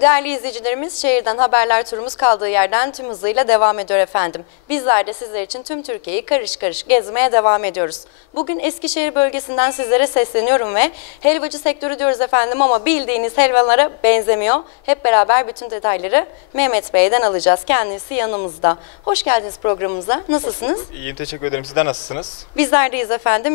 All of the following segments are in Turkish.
Değerli izleyicilerimiz, şehirden haberler turumuz kaldığı yerden tüm hızıyla devam ediyor efendim. Bizler de sizler için tüm Türkiye'yi karış karış gezmeye devam ediyoruz. Bugün Eskişehir bölgesinden sizlere sesleniyorum ve helvacı sektörü diyoruz efendim ama bildiğiniz helvalara benzemiyor. Hep beraber bütün detayları Mehmet Bey'den alacağız. Kendisi yanımızda. Hoş geldiniz programımıza. Nasılsınız? İyiyim teşekkür ederim. Sizler nasılsınız? Bizler deyiz efendim.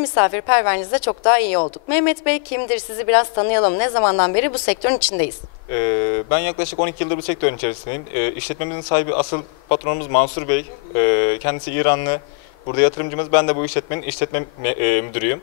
Misafirperverinizde çok daha iyi olduk. Mehmet Bey kimdir? Sizi biraz tanıyalım. Ne zamandan beri bu sektörün içindeyiz? Ee, ben yaklaşık 12 yıldır bu sektörün içerisindeyim. Ee, işletmemizin sahibi asıl patronumuz Mansur Bey. Ee, kendisi İranlı. Burada yatırımcımız. Ben de bu işletmenin işletme me- e, müdürüyüm.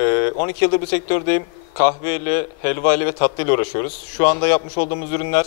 Ee, 12 yıldır bu sektördeyim. Kahveyle, helvayla ve tatlıyla uğraşıyoruz. Şu anda yapmış olduğumuz ürünler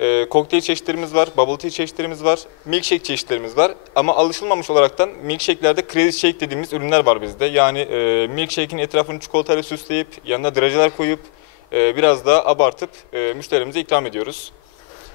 e, kokteyl çeşitlerimiz var, bubble tea çeşitlerimiz var, milkshake çeşitlerimiz var. Ama alışılmamış olaraktan milkshake'lerde crazy shake dediğimiz ürünler var bizde. Yani e, milkshake'in etrafını çikolatayla süsleyip yanına drajeler koyup biraz daha abartıp e, müşterimize ikram ediyoruz.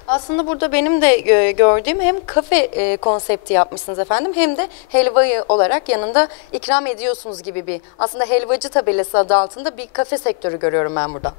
Aslında burada benim de e, gördüğüm hem kafe e, konsepti yapmışsınız efendim hem de helvayı olarak yanında ikram ediyorsunuz gibi bir aslında helvacı tabelası adı altında bir kafe sektörü görüyorum ben burada.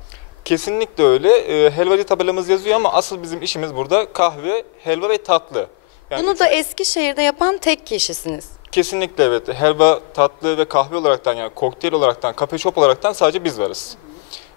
Kesinlikle öyle. E, helvacı tabelamız yazıyor ama asıl bizim işimiz burada kahve, helva ve tatlı. Yani Bunu da Eskişehir'de yapan tek kişisiniz. Kesinlikle evet. Helva, tatlı ve kahve olaraktan yani kokteyl olaraktan, kafe shop olaraktan sadece biz varız.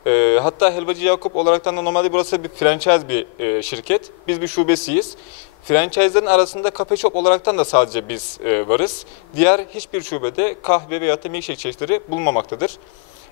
Ee, hatta Helvacı Yakup olaraktan da normalde burası bir franchise bir e, şirket. Biz bir şubesiyiz. Franchise'lerin arasında kafe shop olaraktan da sadece biz e, varız. Diğer hiçbir şubede kahve veya da milkshake çeşitleri bulunmamaktadır.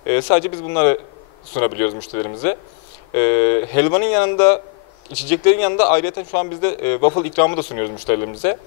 E, sadece biz bunları sunabiliyoruz müşterilerimize. E, helvanın yanında, içeceklerin yanında ayrıca şu an bizde e, waffle ikramı da sunuyoruz müşterilerimize.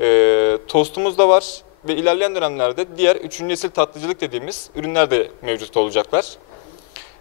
E, tostumuz da var ve ilerleyen dönemlerde diğer üçüncü nesil tatlıcılık dediğimiz ürünler de mevcut olacaklar.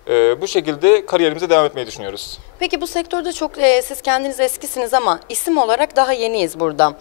E, bu şekilde kariyerimize devam etmeyi düşünüyoruz. Peki bu sektörde çok e, siz kendiniz eskisiniz ama isim olarak daha yeniyiz burada.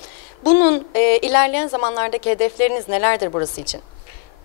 Bunun e, ilerleyen zamanlardaki hedefleriniz nelerdir burası için?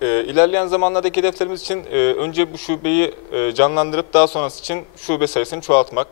E, ilerleyen zamanlardaki hedeflerimiz için e, önce bu şubeyi e, canlandırıp daha sonrası için şube sayısını çoğaltmak,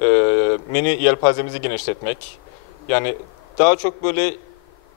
e, menü yelpazemizi genişletmek. Yani daha çok böyle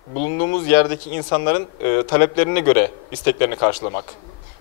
bulunduğumuz yerdeki insanların e, taleplerine göre isteklerini karşılamak.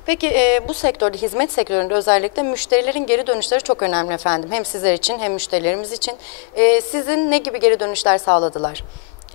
Peki e, bu sektörde, hizmet sektöründe özellikle müşterilerin geri dönüşleri çok önemli efendim. Hem sizler için hem müşterilerimiz için. E, sizin ne gibi geri dönüşler sağladılar?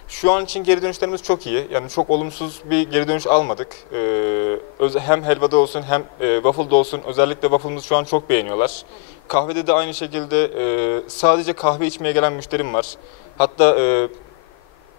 Şu an için geri dönüşlerimiz çok iyi. Yani çok olumsuz bir geri dönüş almadık. Ee, hem helvada olsun hem e, waffle'da olsun. Özellikle waffle'ımızı şu an çok beğeniyorlar. Kahvede de aynı şekilde e, sadece kahve içmeye gelen müşterim var. Hatta e,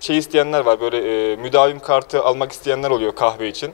şey isteyenler var böyle e, müdavim kartı almak isteyenler oluyor kahve için.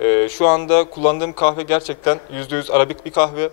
E, şu anda kullandığım kahve gerçekten %100 arabik bir kahve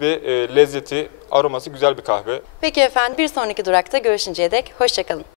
ve e, lezzeti, aroması güzel bir kahve. Peki efendim bir sonraki durakta görüşünceye dek hoşçakalın.